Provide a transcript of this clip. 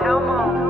tell mom.